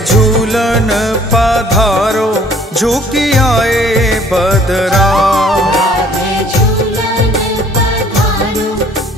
झूलन पधारो झुकी आए बदरा।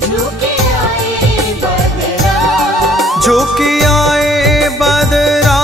झुके आए बदरा। झुकी आए बदरा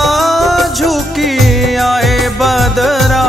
झुकी आए बदरा।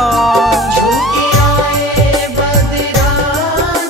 झुके आए बदरा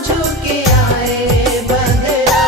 झुके आए बदरा।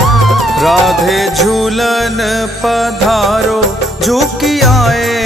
राधे झूलन पधारो झुकी आए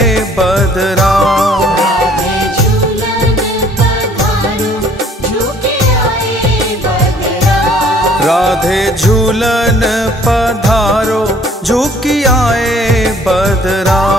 राधे झूलन पधारो झुके आए बदरा राधे झूलन पधारो झुकी आए बदरा।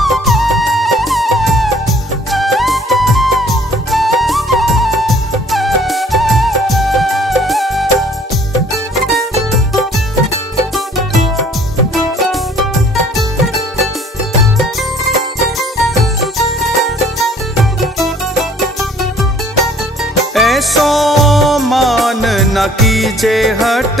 कीजे हट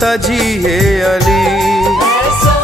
तजिए अली। ऐसो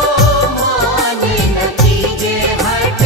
मान न कीजे हट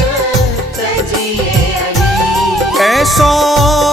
तजिए अली। ऐसो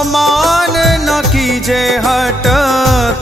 मान न कीजे हट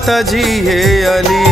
तजिए अली।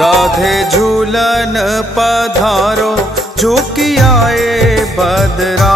राधे झूलन पधारो झुकी आए बदरा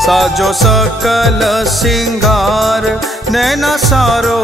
साजो सकल सिंगार नैना सारो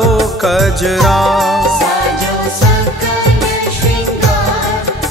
कजरा। साजो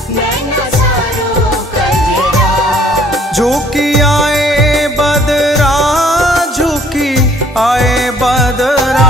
नैना सारो कजरा। झुकी आए बदरा झुकी आए बदरा।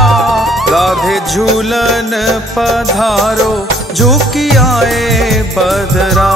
राधे झूलन पधारो झुकी आए बदरा।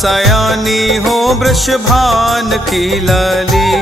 सयानी हो वृषभान की लली।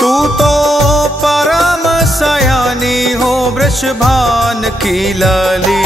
तू तो परम सयानी हो वृषभान की लली।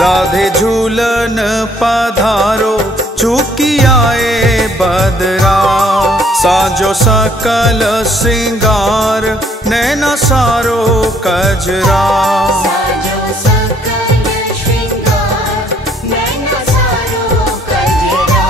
राधे झूलन पधारो आए बदरा। साजो सकल सिंगार नैना सारो कजरा। श्रृंगार नैना सारो कजरा।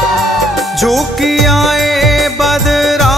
झुकी आए बदरा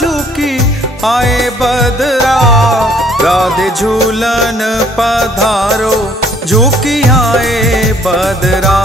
झुकी आए बदरा। राधे झूलन पधारो झुकी आए बदरा।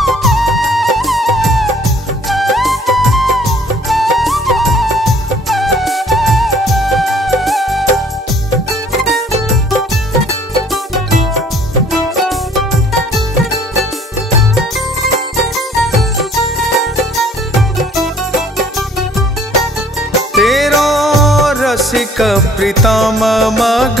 रसिक प्रीतम मग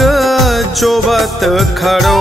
जोबत खड़ो।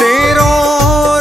तेरो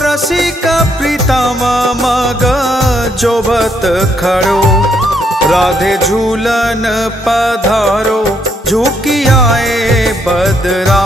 रसिक प्रीतम मग जोबत खड़ो। राधे झूलन पधारो झुकी आए बदरा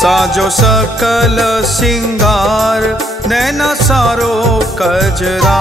साजो सकल सिंगार नैना सारो कजरा।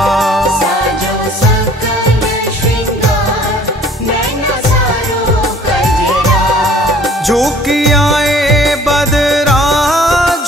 साजो सकल श्रृंगार नैना सारो कजरा। झुकी आए बदरा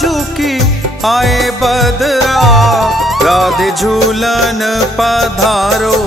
झुकी आए बदरा। राधे झूलन पधारो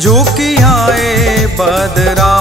झुकी आए बदरा।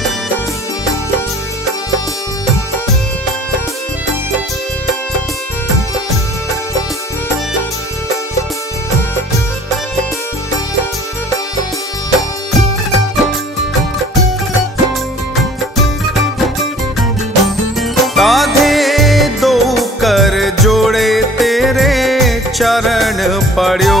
पड़ो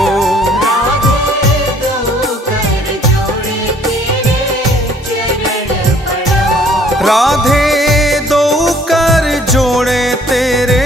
राधे दो कर जोड़े तेरे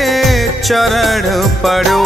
चरण पड़ो।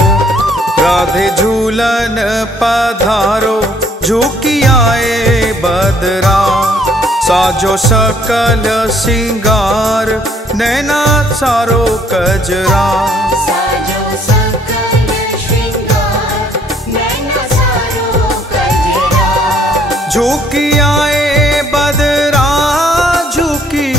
राधे झूलन पधारो झुकी आए बदरा। साजो सकल सिंगार, नैना सारो कजरा।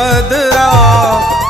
पदरा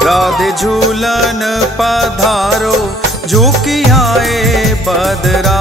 राधे झूलन पधारो झुकियाए पदरा